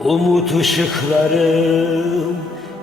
Umut ışıklarım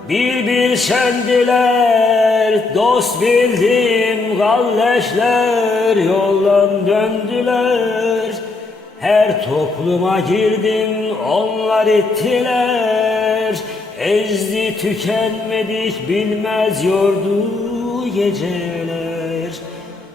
bir bir söndüler Dost bildim galleşler yoldan döndüler. Her topluma girdim onlar ettiler. Ezdi tükenmedik bilmez yordu geceler.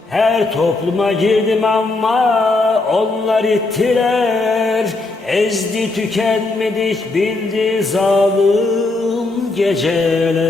Her topluma girdim ama onlar ittiler Ezdi tükenmedik bildi zalim geceler.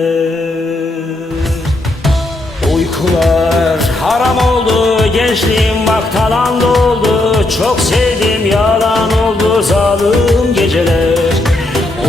Uykular haram oldu gençliğim bak talan oldu Çok sevdim yalan oldu zalim geceler.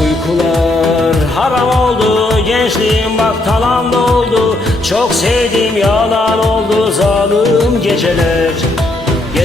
Uykular haram oldu gençliğim bak talan oldu Çok sevdim yalan oldu zalim geceler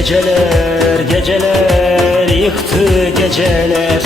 Geceler geceler yıktı geceler.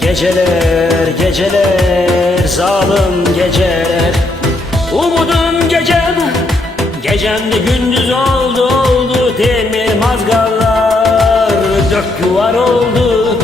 Geceler geceler zalim geceler. Umudum gecem Gecemde gündüz oldu oldu Demir mazgallar Dört duvar oldu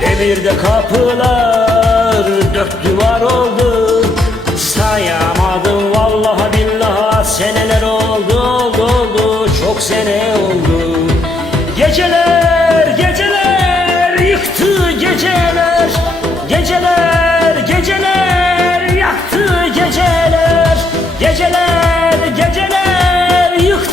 Demirde kapılar. Dört duvar oldu Sayamadım vallahi billahi Seneler oldu oldu oldu Çok sene oldu Geceler geceler Yıktı geceler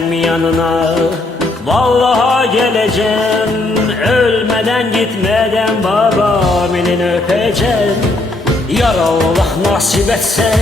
Annem yanına? Vallaha geleceğim Ölmeden gitmeden babam elini öpeceğim. Yar Allah nasip etse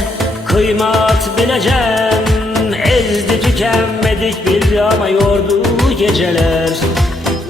Kıymat bileceğim. Ezdi tükenmedik bir ama yordu geceler.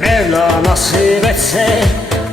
Mevla nasip etse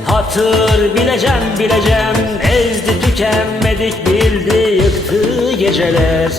Hatır bileceğim bileceğim. Ezdi tükenmedik bildi yıktı geceler.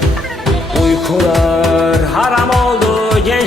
Uykular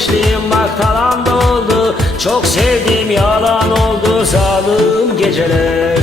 Gençliğim bak talan doldu Çok sevdiğim yalan oldu. Zalim geceler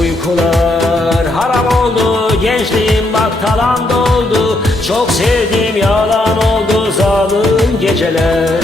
Uykular haram oldu. Gençliğim bak talan doldu Çok sevdiğim yalan oldu. Zalim geceler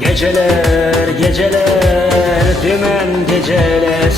Geceler geceler Dümen geceler.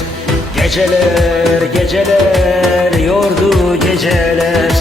Geceler geceler Yordu geceler.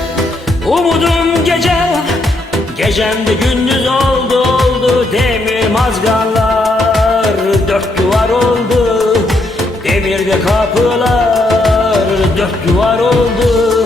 Umudum gece Gecemde gündüz oldu mazgallar Dört duvar oldu. Demirde kapılar Dört duvar oldu.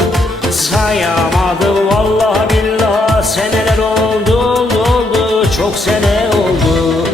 Sayamadım vallahi billahi Seneler oldu oldu oldu Çok sene oldu.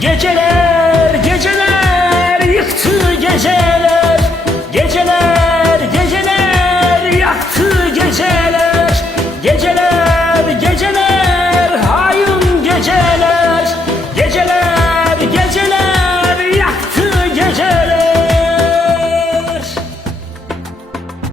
Geceler geceler Yıktı geceler. Geceler